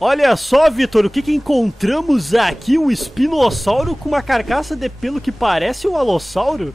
Olha só, Vitor, o que, que encontramos aqui? Um espinossauro com uma carcaça de pelo que parece um alossauro?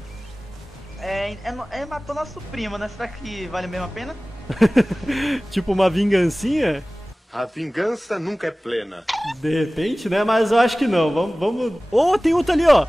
É, é, é, matou nosso primo, né? Será que vale mesmo a pena? tipo uma vingancinha? A vingança nunca é plena. De repente, né? Mas eu acho que não. Vamos. vamos... Oh, tem Uta ali, ó.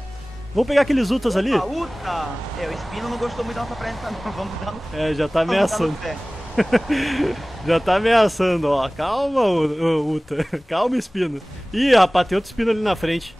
Vamos pegar aqueles Utas ali? A Uta! É, o Espino não gostou muito da nossa presença, não. Vamos dar no, É, já tá vamos dar no ameaçando. pé. Já tá ameaçando, ó. Calma, Uta. Calma, Espino. Ih, rapaz, tem outro Espino ali na frente.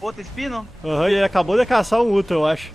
Outro Espino? Aham, e ele acabou de caçar um Uta, eu acho.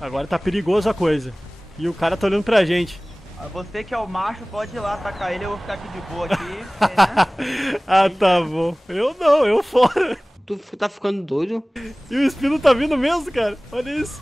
Agora tá perigoso a coisa. E o cara tá olhando pra gente. Ah, Você que é o macho, pode ir lá atacar ele, eu vou ficar aqui de boa aqui. né? Ah, tá bom. Eu não, eu fora. Tu tá ficando doido? E o Espino tá vindo mesmo, cara. Olha isso.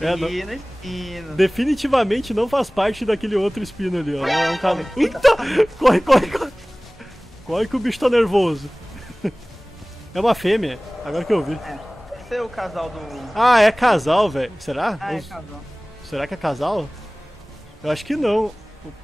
É, não- Espino, Espino. definitivamente não faz parte daquele outro Espino ali, ó. Não é um cara... Eita! Corre, corre, corre. Corre que o bicho tá nervoso. É uma fêmea, agora que eu vi. Esse é o casal do. Ah, é casal, velho. Será? Ah, é casal. Será que é casal? Eu acho que não.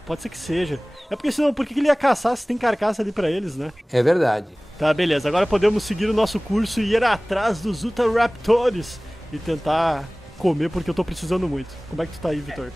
Pode ser que seja. É porque senão, por que ele ia caçar se tem carcaça ali pra eles, né? É verdade. Tá, beleza. Agora podemos seguir o nosso curso e ir atrás dos Utahraptors e tentar comer porque eu tô precisando muito. Como é que tu tá aí, Vitor?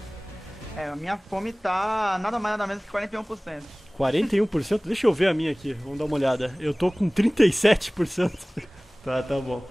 É, a minha fome tá nada mais nada menos que 41%. 41%? Deixa eu ver a minha aqui. Vamos dar uma olhada. Eu tô com 37%. tá, tá bom.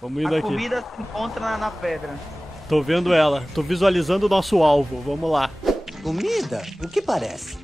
Vamos indo A aqui. comida se encontra na, na pedra. Tô vendo ela. Tô visualizando o nosso alvo. Vamos lá. Comida? O que parece?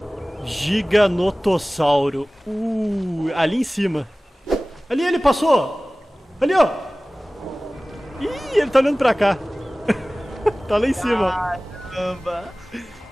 Giganotossauro. Uh, ali em cima. Ali ele passou. Ali, ó. Ih, ele tá olhando pra cá. Tá lá em cima. Caramba!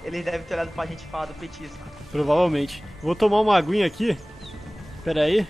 Ele deve ter olhado pra gente e falado petisco. Provavelmente. Vou tomar uma aguinha aqui. Pera aí.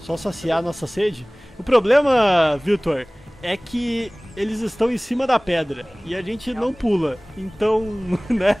Só saciar a nossa sede. O problema, Vitor, é que eles estão em cima da pedra e a gente não pula. Então, né?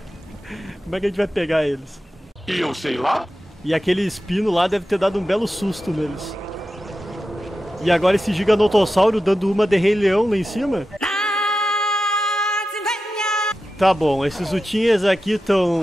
Como é que a gente vai pegar eles? E eu sei lá? E aquele espino lá deve ter dado um belo susto neles. E agora esse giganotossauro dando uma de Rei Leão lá em cima? Tá bom, esses utinhas aqui estão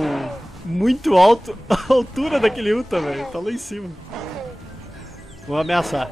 muito alto. A altura daquele Uta, velho. Tá lá em cima. Vamos ameaçar.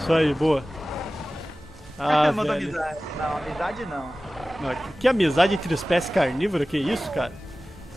Isso aí, boa. Ah, Manda amizade. Não, amizade não. Não, que- que amizade entre espécie carnívora, que isso, cara?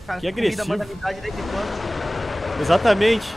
Cara, Que comida agressivo. manda amizade desde quando? Exatamente.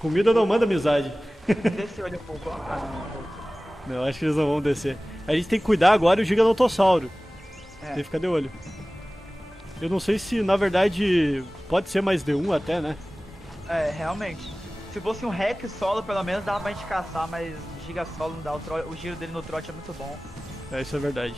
Comida não manda amizade. Desce olho um pouco. Ah, não. Não, acho que eles não vão descer. A gente tem que cuidar agora do giganotossauro. É. Tem que ficar de olho. Eu não sei se, na verdade, pode ser mais de um até, né? É, realmente. Se fosse um hack solo, pelo menos dava pra gente caçar, mas giga solo não dá. O, o giro dele no trote é muito bom. É, isso é verdade.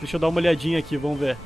Deixa eu dar uma olhadinha aqui, vamos ver.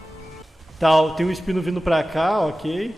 Tal, tem um espino vindo pra cá, ok.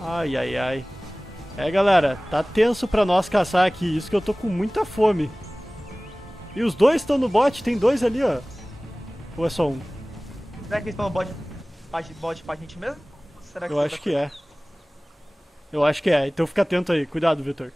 Ai, ai, ai. É, galera, tá tenso pra nós caçar aqui. Isso que eu tô com muita fome. E os dois estão no bote, tem dois ali, ó. Ou é só um? Será que eles estão no bot, pra- bot pra gente mesmo? Será Eu acho que é. Eu acho que é, então fica atento aí. Cuidado, Vitor.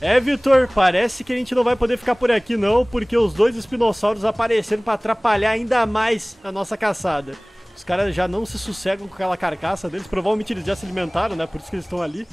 É, Vitor, parece que a gente não vai poder ficar por aqui não, porque os dois espinossauros apareceram pra atrapalhar ainda mais a nossa caçada. Os caras já não se sossegam com aquela carcaça deles, provavelmente eles já se alimentaram, né? Por isso que eles estão ali.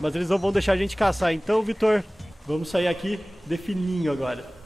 Mas eles não vão deixar a gente caçar. Então, Vitor, vamos sair aqui de fininho agora.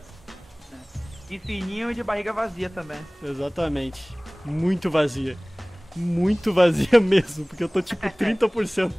De fininho e de barriga vazia também. Exatamente. Muito vazia. Muito vazia mesmo, porque eu tô tipo 30%.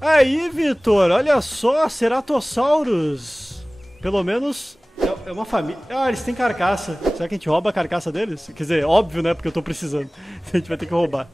Aí, Vitor, olha só, Ceratossauros. Pelo menos é, é uma família. Ah, eles têm carcaça. Será que a gente rouba a carcaça deles? Quer dizer, óbvio, né? Porque eu tô precisando. A gente vai ter que roubar.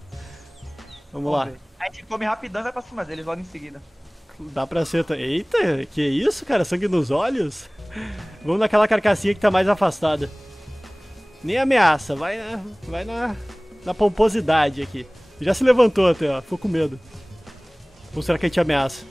Vamos lá. ver. A gente come rapidão e vai pra cima deles logo em seguida. Dá pra ser. ta- Eita, que isso, cara? Sangue nos olhos? Vamos naquela carcassinha que tá mais afastada. Nem ameaça, vai na, vai na, na pomposidade aqui. Já se levantou até, ó. Ficou com medo. Ou será que a gente ameaça?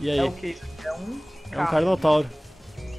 E aí? É o que? É um. É um carnotauro.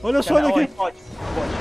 Olha só, olha aqui. Pode, pode.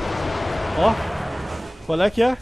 Ó. Qual é que é?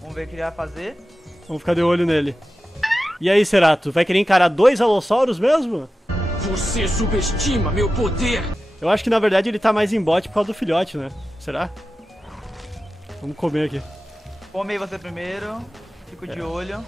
Vamos ver o que ele vai fazer. Vamos ficar de olho nele. E aí, Cerato? Vai querer encarar dois alossauros mesmo? Você subestima meu poder! Eu acho que na verdade ele tá mais em bote por causa do filhote, né? Será? Vamos comer aqui. Come você primeiro. Fico É. de olho.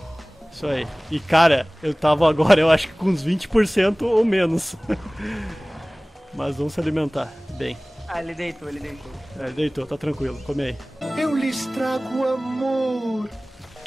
Isso aí. E cara, eu tava agora, eu acho que com uns 20% ou menos. Mas vamos se alimentar. Bem. Ah, ele deitou, ele deitou. É, deitou, tá tranquilo. Come aí. Eu lhes trago amor.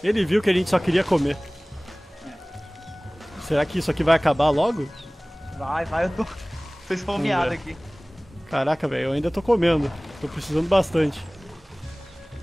Ele viu que a gente só queria comer. Será que isso aqui vai acabar logo? Vai, vai, eu tô. Tô esfomeado aqui. Caraca, velho, eu ainda tô comendo. Tô precisando bastante.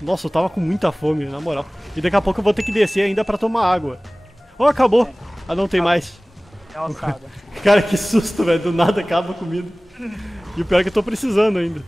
Nossa, eu tava com muita fome, na moral. E daqui a pouco eu vou ter que descer ainda pra tomar água. Oh, acabou. Ah, não tem mais. É. Cara, que susto, velho. Do nada acaba a comida. E o pior é que eu tô precisando ainda.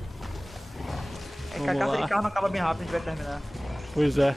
É que a casa de carro não acaba bem rápido, a gente vai terminar. Pois é.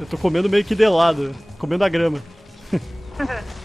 Eu tô comendo meio que de lado, comendo a grama.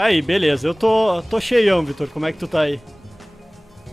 Aí, beleza. Eu tô, tô cheião, Vitor. Como é que tu tá aí?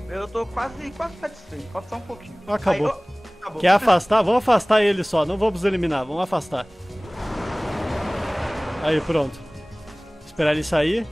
Eu tô quase, quase satisfeito, falta só um pouquinho. Acabou. Aí, ó, acabou. Quer afastar? Vamos afastar ele só. Não vamos eliminar, vamos afastar. Aí, pronto. Esperar ele sair.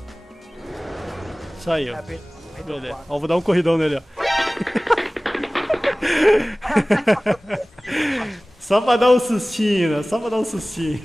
Saiu. É, Beleza. quatro. Ó, vou dar um corridão nele, ó. só pra dar um sustinho, né? Só pra dar um sustinho.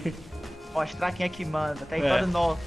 Mostrar quem é que manda, tá em É. todo nosso.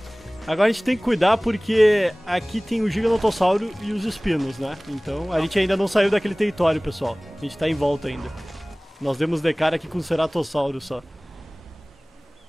Agora a gente tem que cuidar porque aqui tem o Giganotossauro e os espinos, né? Então a gente ainda não saiu daquele território, pessoal. A gente tá em volta ainda. Nós demos de cara aqui com o Ceratossauro só.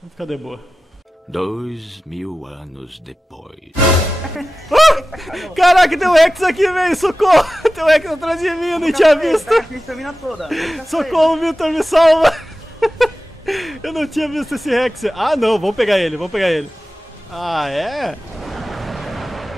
Vamos ficar de boa. Dois mil anos depois. Caraca, tem um Rex aqui, velho! Socorro! Tem um Rex atrás de mim, eu não tinha visto! Estamina toda. Socorro, Vitor, me salva! Eu não tinha visto esse Rex. Ah, não, vamos pegar ele, vamos pegar ele. Ah, é?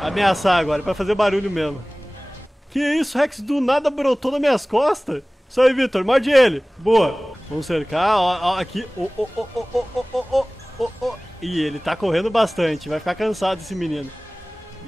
Ameaçar agora, pra fazer barulho mesmo. Que isso, Rex do nada brotou nas minhas costas? Isso aí, Vitor, morde ele. Boa. Vamos cercar, ó, ó aqui. Oh, oh, oh, oh, oh, oh, oh, oh. Ih, ele tá correndo bastante, vai ficar cansado esse menino.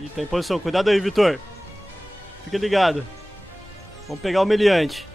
Ih, tá em posição, cuidado aí, Vitor. Fica ligado. Vamos pegar o meliante.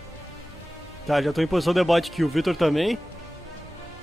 Tá, já tô em posição de bot kill, o Vitor também.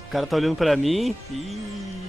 O cara tá olhando pra mim. Ih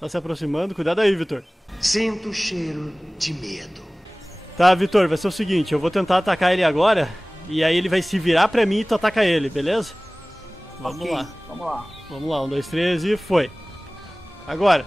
tá se aproximando. Cuidado aí, Vitor. Sinto o cheiro de medo. Tá, Vitor, vai ser o seguinte, eu vou tentar atacar ele agora. E aí ele vai se virar pra mim e tu ataca ele, beleza? Vamos Ok, lá. Vamos lá. Vamos lá, um, dois, três e foi. Agora.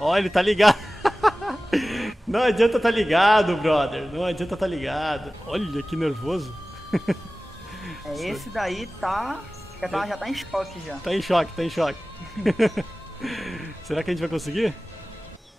Ó, ele tá ligado. Não adianta tá ligado, brother. Não adianta tá ligado. Olha que nervoso. É, esse daí tá. Já tá, já tá em choque já. Tá em choque, tá em choque. Será que a gente vai conseguir?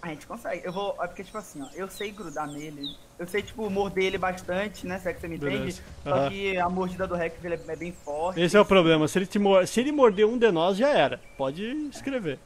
A gente consegue. Eu vou. É porque, tipo assim, ó, eu sei grudar nele. Eu sei, tipo, morder ele bastante, né? Se é que você me entende. Beleza. Só que a mordida do Rex ele é bem forte. Esse é o problema. Se ele, te mor- Se ele morder um de nós, já era. Pode escrever.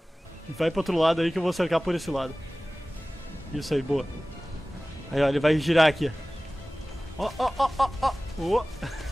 Vai pro outro lado aí que eu vou cercar por esse lado. Isso aí, boa. Aí, ó, ele vai girar aqui. Ó, ó, ó, ó, ó. Ó.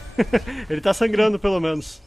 ele tá sangrando, pelo menos.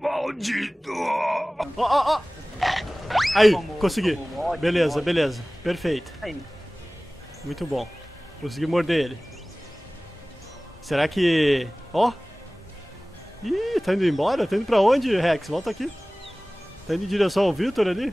Maldito! Ó, ó, ó. Aí, Como- consegui. como ódio, Beleza, ódio. beleza. Perfeito. Aí. Muito bom. Consegui morder ele. Será que... Ó. Ih, tá indo embora? Tá indo pra onde, Rex? Volta aqui. Tá indo em direção ao Victor ali?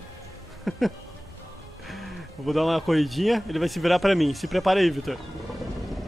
Vou dar uma corridinha, ele vai se virar pra mim. Se prepara aí, Victor.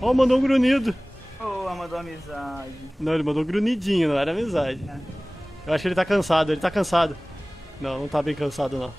Ó, mandou um grunhido. Ô, mandou amizade. Não, ele mandou um grunhidinho, não era amizade. É. Eu acho que ele tá cansado, ele tá cansado. Não, não tá bem cansado, não.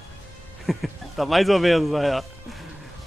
tá mais ou menos, na real.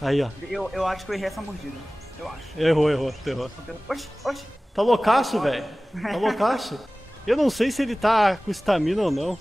Aí, ó. Eu, eu acho que eu errei essa mordida. Eu acho. Errou, errou, tu errou. Oxi, oxi. Tá loucaço, velho. Tá loucaço. Eu não sei se ele tá com estamina ou não.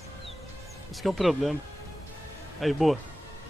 Esse que é o problema. Aí, boa.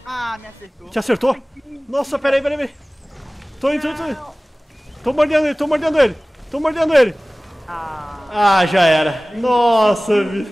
Ah, me acertou. Te acertou? Nossa, peraí, peraí, peraí. Tô indo, tô indo, tô mordendo ele, tô mordendo ele. Tô mordendo ele. Ah, Ah, já era. Nossa, vi.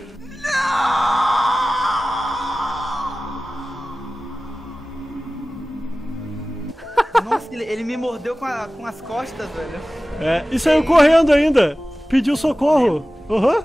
Nossa, ele, ele me mordeu com, a- com as costas, velho. É, e saiu correndo ainda. Pediu socorro. Aham.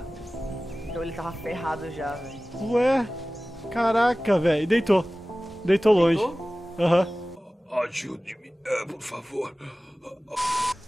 Então ele tava ferrado já, velho. Ué. Caraca, velho. E deitou. Deitou longe. Aham. Ajude-me, é, por favor.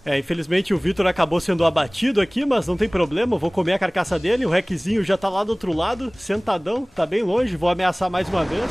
É, infelizmente o Vitor acabou sendo abatido aqui, mas não tem problema, eu vou comer a carcaça dele, o Rexzinho já tá lá do outro lado, sentadão, tá bem longe, vou ameaçar mais uma vez.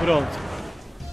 Pronto.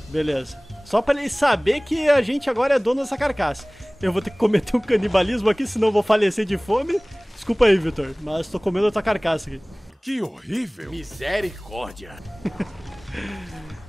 Beleza. Só pra ele saber que a gente agora é dono dessa carcaça. Eu vou ter que cometer um canibalismo aqui, senão eu vou falecer de fome. Desculpa aí, Vitor, mas tô comendo a tua carcaça aqui. Que horrível! Misericórdia!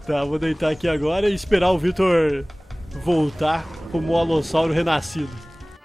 Tá, vou deitar aqui agora e esperar o Vitor voltar como o Alossauro renascido.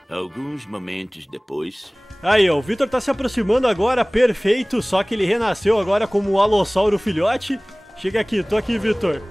Alguns momentos depois. Aí, ó, o Vitor tá se aproximando agora, perfeito, só que ele renasceu agora como o Alossauro filhote. Chega aqui, tô aqui, Vitor.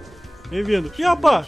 Bem-vindo. Ih, rapaz!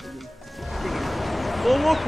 Ô, louco!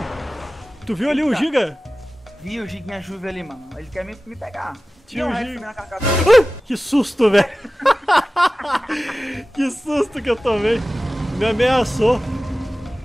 Tu viu ali o Giga? Vi o Giguinha Juve ali, mano. Ele quer me, me pegar. Tinha um o Rex Giga. na carcaça. Que susto, velho! que susto que eu tomei! Me ameaçou!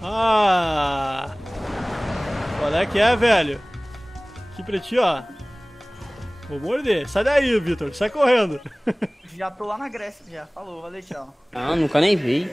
Ah! Qual é que é, velho? Aqui pra ti, ó. Vou morder. Sai daí, Vitor. Sai correndo. Já tô lá na Grécia já. Falou, valeu, tchau. Ah, nunca nem vi.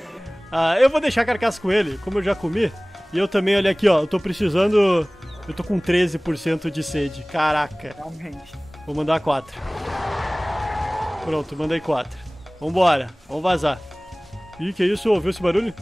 Ah, eu vou deixar a carcaça com ele, como eu já comi. E eu também, olha aqui, ó. Eu tô precisando... Eu tô com 13% de sede. Caraca. Realmente. Vou mandar 4. Pronto, mandei 4. Vambora, vamos vazar. Ih, que isso? Ouviu esse barulho?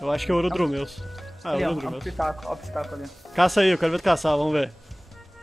Eu acho que é o Orodromeus. Ah, é Orodromeus. obstáculo, o obstáculo ali. Caça aí, eu quero ver tu caçar, vamos ver.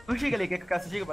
Não giga ali, quer que eu caça parceiro?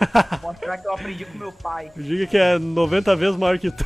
Mostrar que eu aprendi com meu pai. Diga que é 90 vezes maior que tu.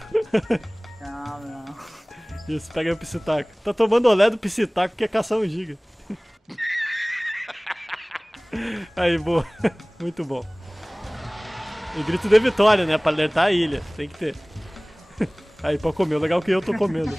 Não, não. Isso, pega o Psitaco. Tá tomando olé do Psitaco que é caçar um giga. Aí, boa. Muito bom. E grito de vitória, né? Pra alertar a ilha. Tem que ter. Aí, pra comer. O legal é que eu tô comendo.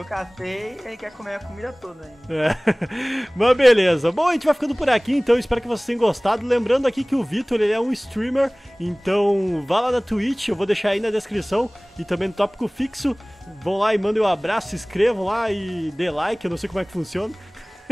Eu cacei e ele quer comer a comida toda ainda. É. Mas beleza. Bom, a gente vai ficando por aqui, então espero que vocês tenham gostado. Lembrando aqui que o Vitor ele é um streamer, então vá lá na Twitch, eu vou deixar aí na descrição e também no tópico fixo. Vão lá e mandem um abraço, se inscrevam lá e dê like, eu não sei como é que funciona.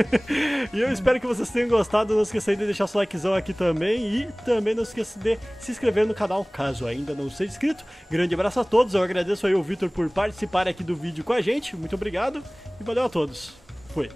e eu espero que vocês tenham gostado. Não esqueça de deixar seu likezão aqui também. E também não esqueça de se inscrever no canal, caso ainda não seja inscrito. Grande abraço a todos. Eu agradeço aí o Vitor por participar aqui do vídeo com a gente. Muito obrigado e valeu a todos. Fui.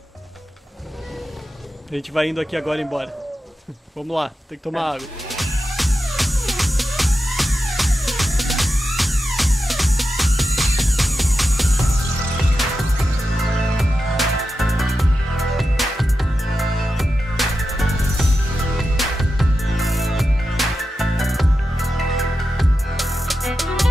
A gente vai indo aqui agora embora. Vamos lá, tem que tomar água.